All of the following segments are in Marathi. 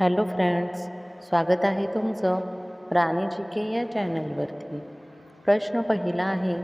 हॅलो फ्रेंड्स स्वागत आहे तुमचं राणी जी के या चॅनलवरती. प्रश्न पहिला आहे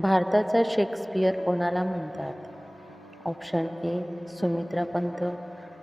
भारताचा शेक्सपियर कोणाला म्हणतात? Option A Sumitra Pant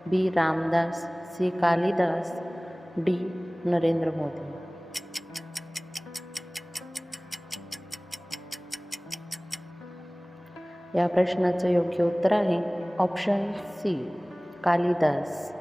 B Ramdas C Kalidas D Narendra Modi. या प्रश्नाचं योग्य उत्तर आहे ऑप्शन सी कालिदास.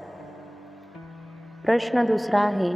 प्रश्न दुसरा आहे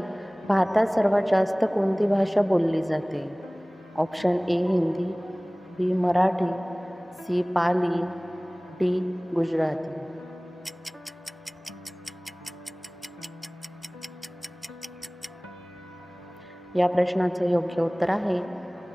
भारतात सर्वात जास्त कोणती भाषा बोलली जाते? Option A Hindi B Marathi C Pali D Gujarati. या प्रश्नाचं योग्य उत्तर आहे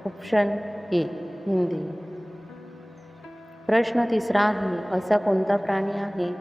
ऑप्शन ए हिंदी. प्रश्न तिसरा आहे असा कोणता प्राणी आहे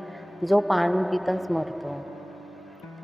जो पाणी पिताच मरतो?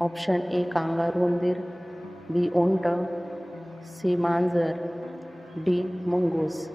ऑप्शन ए कांगारू उंदीर बी उंट सी मांजर डी मंगूस.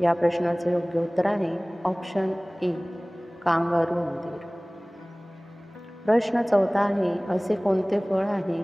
या प्रश्नाचं योग्य उत्तर आहे ऑप्शन ए कांगारू उंदीर प्रश्न चौथा आहे असे कोणते फळ आहे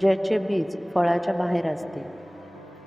ज्याचे बीज फळाच्या बाहेर असते?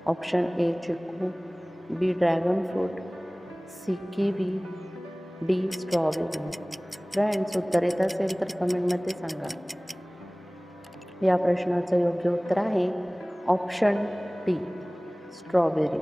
Option A chikoo B dragon fruit C kiwi D strawberry friends उत्तर येत असेल तर कमेंटमध्ये सांगा. या प्रश्नाचं योग्य उत्तर आहे ऑप्शन डी स्ट्रॉबेरी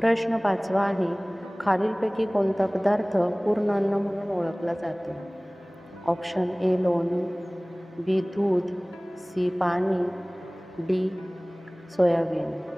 प्रश्न पाचवा आहे खालीलपैकी कोणता पदार्थ पूर्ण अन्न म्हणून ओळखला जातो? ऑप्शन ए लोणी. बी दूध. सी पाणी. D soybean.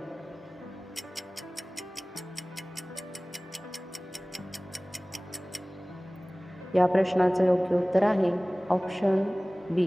या प्रश्नाचं योग्य उत्तर आहे. ऑप्शन बी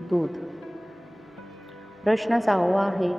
दूध. प्रश्न सहावा आहे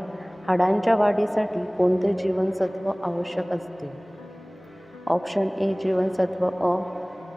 हाडांच्या वाढीसाठी कोणते जीवनसत्व आवश्यक असते? ऑप्शन ए जीवनसत्व अ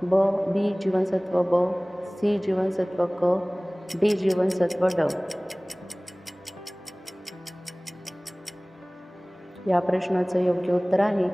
ब बी जीवनसत्व ब सी जीवनसत्व क डी जीवनसत्व ड. या प्रश्नाचं योग्य उत्तर आहे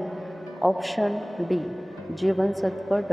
ऑप्शन डी जीवनसत्व ड.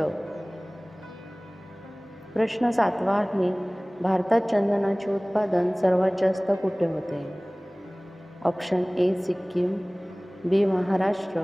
प्रश्न सातवा आहे भारतात चंदनाचे उत्पादन सर्वात जास्त कुठे होते? Option A Sikkim B Maharashtra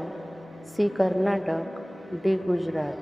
C Karnataka D Gujarat.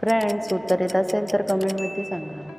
Friends उत्तर येत असेल तर कमेंटमध्ये सांगा.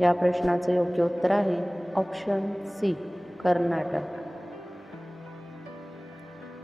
या प्रश्नाचं योग्य उत्तर आहे ऑप्शन सी कर्नाटक.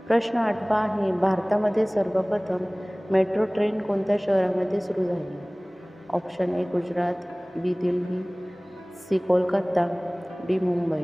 प्रश्न आठवा आहे भारतामध्ये सर्वप्रथम मेट्रो ट्रेन कोणत्या शहरामध्ये सुरू झाली? Option A Gujarat B Delhi C Kolkata D Mumbai.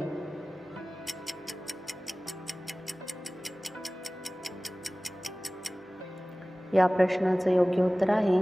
या प्रश्नाचं योग्य उत्तर आहे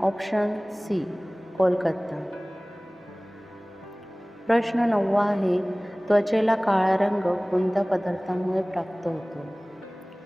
ऑप्शन सी कोलकाता. प्रश्न नववा आहे त्वचेला काळा रंग कोणत्या पदार्थामुळे प्राप्त होतो?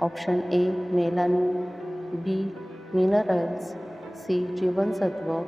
Option A melanin B minerals C जीवनसत्व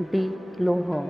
डी लोह.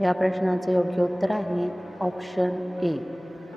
या प्रश्नाचं योग्य उत्तर आहे ऑप्शन ए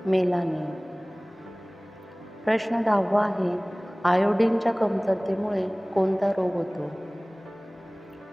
मेलानी प्रश्न दहावा आहे आयोडीनच्या कमतरतेमुळे कोणता रोग होतो?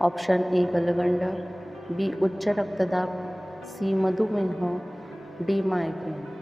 ऑप्शन ए गलगंड बी उच्च रक्तदाब सी मधुमेह डी मायग्रेन.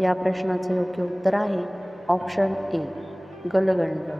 या प्रश्नाचं योग्य उत्तर आहे. ऑप्शन ए गलगंड.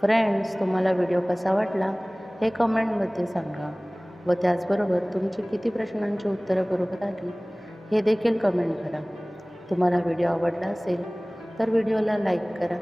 फ्रेंड्स तुम्हाला व्हिडिओ कसा वाटला? हे कमेंटमध्ये सांगा. व त्याचबरोबर तुमची किती प्रश्नांची उत्तरं बरोबर आली हे देखील कमेंट करा. तुम्हाला व्हिडिओ आवडला असेल तर व्हिडिओला लाईक करा.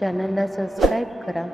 चॅनलला सबस्क्राईब करा.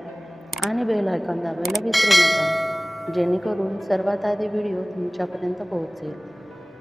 आणि बेल आयकॉन दाबायला विसरू नका. जेणेकरून सर्वात आधी व्हिडिओ तुमच्यापर्यंत पोहोचेल.